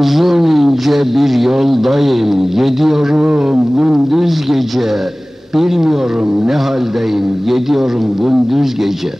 Uzun ince bir yoldayım, gidiyorum gündüz gece. Bilmiyorum ne haldeyim, gidiyorum gündüz gece.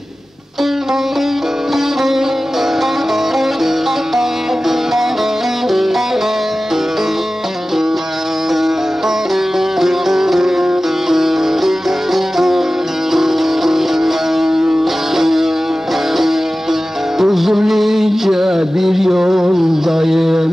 Bir yoldayım.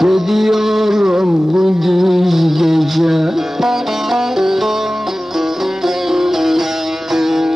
Gidiyorum gündüz gece?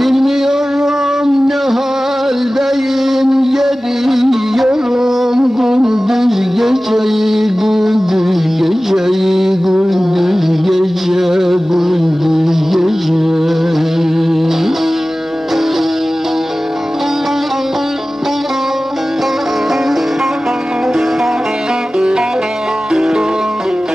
Bilmiyorum ne haldeyim Gidiyorum gündüz geceyi Gündüz geceyi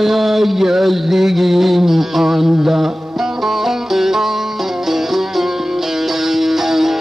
Dünyaya geldiğim anda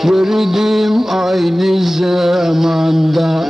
Gördüm aynı zamanda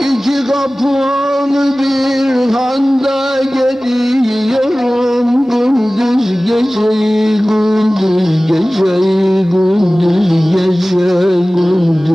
İki kapılı bir handa gidiyorum Gündüz geceyi, gündüz geceyi, gündüz gece, gündüz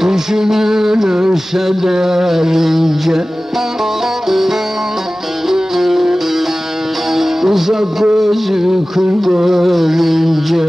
Düşünülürse derince Uzak gözü kır görünce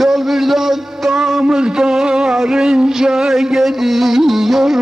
Yol bir dakika miktarınca Gidiyorum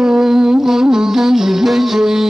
gündüz geceyi